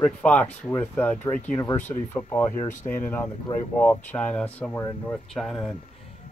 Rick Fox with uh, Drake University football here, standing on the Great Wall of China, somewhere in North China. And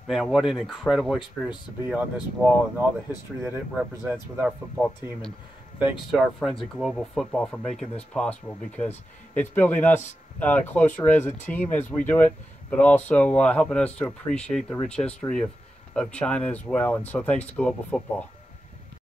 man, what an incredible experience to be on this wall and all the history that it represents with our football team. And thanks to our friends at Global Football for making this possible because it's building us uh, closer as a team as we do it, but also uh, helping us to appreciate the rich history of, of China as well. And so thanks to Global Football.